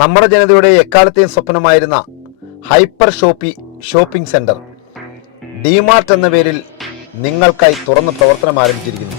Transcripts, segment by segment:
നമ്മുടെ ജനതയുടെ എക്കാലത്തെയും സ്വപ്നമായിരുന്ന hyper shoppy shopping centre DMart എന്ന പേരിൽ നിങ്ങൾക്കായി തുറന്ന് പ്രവർത്തനം ആരംഭിച്ചിരിക്കുന്നു.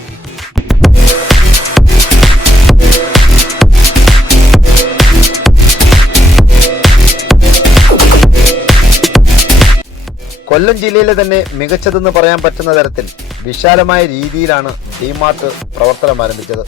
കൊല്ലം ജില്ലയിലെ തന്നെ മികച്ചതെന്ന് പറയാൻ പറ്റുന്ന തരത്തിൽ വിശാലമായ രീതിയിലാണ് ഡിമാർട്ട് പ്രവർത്തനം ആരംഭിച്ചത്.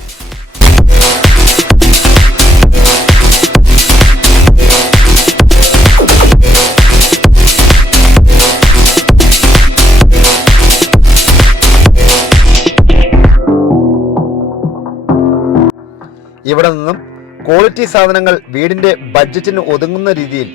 ഇവിടെ നിന്നും ക്വാളിറ്റി സാധനങ്ങൾ വീടിന്റെ ബഡ്ജറ്റിന് ഒതുങ്ങുന്ന രീതിയിൽ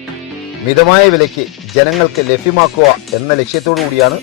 മിതമായ വിലയ്ക്ക് ജനങ്ങൾക്ക് ലഭ്യമാക്കുക എന്ന ലക്ഷ്യത്തോടു കൂടിയാണ്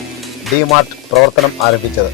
ഡിമാർട്ട് പ്രവർത്തനം ആരംഭിച്ചത്.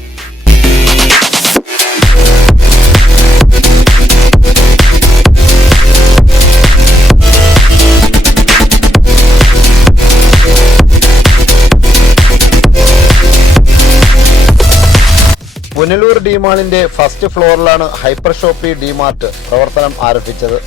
പുനലൂർ ഡിമാളിന്റെ ഫസ്റ്റ് ഫ്ലോറിലാണ് ഹൈപ്പർ ഷോപ്പി ഡിമാർട്ട് പ്രവർത്തനം ആരംഭിച്ചത്.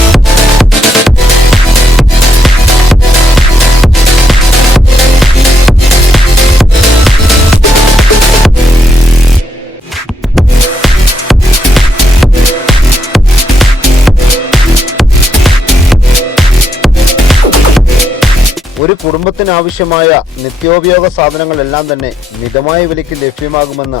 ഒരു കുടുംബത്തിനാവശ്യമായ നിത്യോപയോഗ സാധനങ്ങളെല്ലാം തന്നെ മിതമായ വിലയ്ക്ക് ലഭ്യമാകുമെന്ന്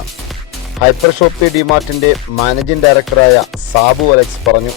ഹൈപ്പർ ഷോപ്പി ഡിമാർട്ടിന്റെ മാനേജിംഗ് ഡയറക്ടറായ സാബു അലക്സ് പറഞ്ഞു.